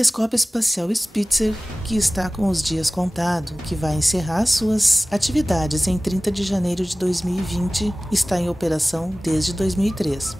telescópio espacial Spitzer, que está com os dias contados, que vai encerrar suas atividades em 30 de janeiro de 2020, está em operação desde 2003.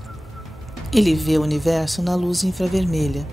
Ele vê o universo na luz infravermelha.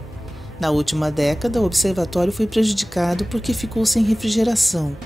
Na última década, o observatório foi prejudicado porque ficou sem refrigeração,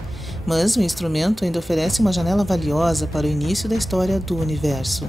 mas o instrumento ainda oferece uma janela valiosa para o início da história do universo.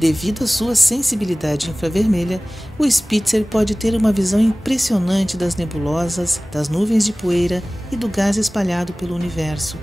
Devido à sua sensibilidade infravermelha, o Spitzer pode ter uma visão impressionante das nebulosas, das nuvens de poeira e do gás espalhado pelo universo.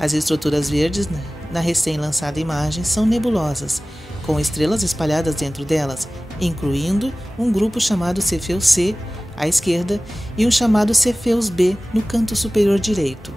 As estruturas verdes né, na recém-lançada imagem são nebulosas, com estrelas espalhadas dentro delas, incluindo um grupo chamado Cefeus C à esquerda e um chamado Cefeus B no canto superior direito.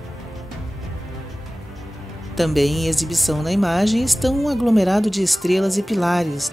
Também em exibição na imagem estão um aglomerado de estrelas e pilares,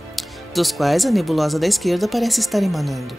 dos quais a nebulosa da esquerda parece estar emanando.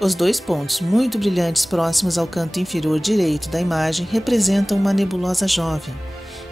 Os dois pontos muito brilhantes próximos ao canto inferior direito da imagem representam uma nebulosa jovem,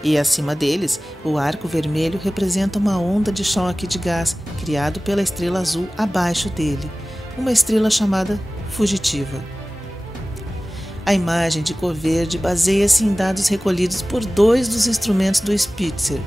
e acima deles, o arco vermelho representa uma onda de choque de gás criado pela estrela azul abaixo dele, uma estrela chamada fugitiva. A imagem de cor verde baseia-se em dados recolhidos por dois dos instrumentos do Spitzer,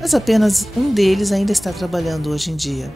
mas apenas um deles ainda está trabalhando hoje em dia.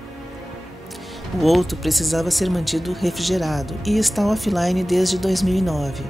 O outro precisava ser mantido refrigerado e está offline desde 2009.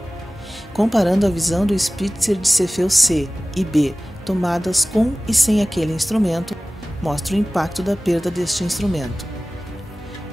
Comparando a visão do Spitzer de Cefeu C e B, tomadas com e sem aquele instrumento, mostra o impacto da perda deste instrumento.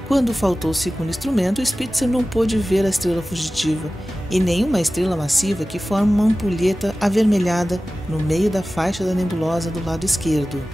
Quando faltou o segundo instrumento, Spitzer não pôde ver a estrela fugitiva e nem uma estrela massiva que forma uma ampulheta avermelhada no meio da faixa da nebulosa do lado esquerdo.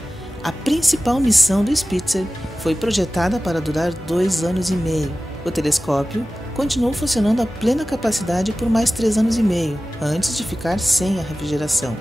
A principal missão do Spitzer foi projetada para durar dois anos e meio. O telescópio continuou funcionando a plena capacidade por mais três anos e meio, antes de ficar sem a refrigeração.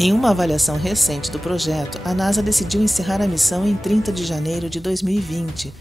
Em uma avaliação recente do projeto, a NASA decidiu encerrar a missão em 30 de janeiro de 2020.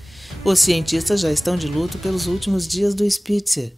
Os cientistas já estão de luto pelos últimos dias do Spitzer.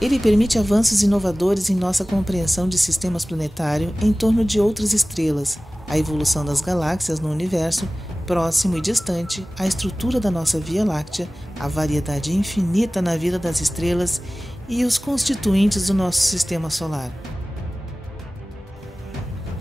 Ele permite avanços inovadores em nossa compreensão de sistemas planetários em torno de outras estrelas, a evolução das galáxias no universo, próximo e distante, a estrutura da nossa Via Láctea, a variedade infinita na vida das estrelas e os constituintes do nosso sistema solar.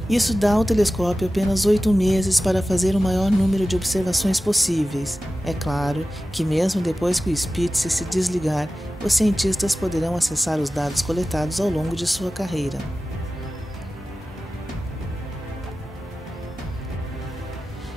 Isso dá ao telescópio apenas oito meses para fazer o maior número de observações possíveis. É claro que, mesmo depois que o Spitzer se desligar, os cientistas poderão acessar os dados coletados ao longo de sua carreira.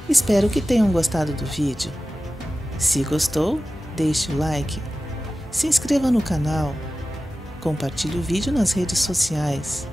Espero que tenham gostado do vídeo. Se gostou, deixe o like, se inscreva no canal, compartilhe o vídeo nas redes sociais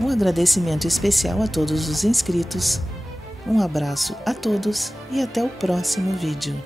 um agradecimento especial a todos os inscritos. Um abraço a todos e até o próximo vídeo.